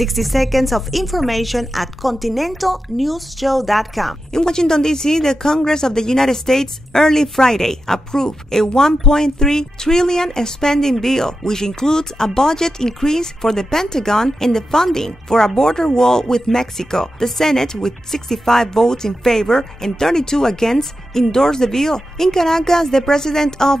60 seconds of information at continentalnewsshow.com. In Washington, D.C., the Congress of the United States early Friday approved a 1.3 trillion spending bill, which includes a budget increase for the Pentagon and the funding for a border wall with Mexico. The Senate, with 65 votes in favor and 32 against, endorsed the bill. In Caracas, the president of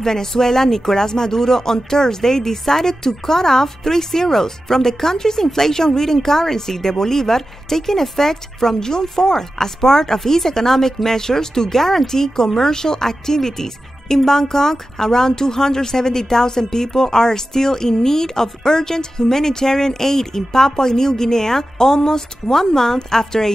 Venezuela, Nicolas Maduro, on Thursday decided to cut off three zeros from the country's inflation reading currency, the Bolivar, taking effect from June 4th as part of his economic measures to guarantee commercial activities. In Bangkok, around 270,000 people are still in need of urgent humanitarian aid in Papua New Guinea almost one month after a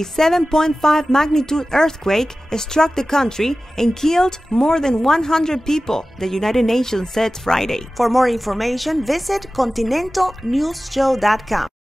7.5 magnitude earthquake struck the country and killed more than 100 people, the United Nations said Friday. For more information, visit continentalnewsshow.com.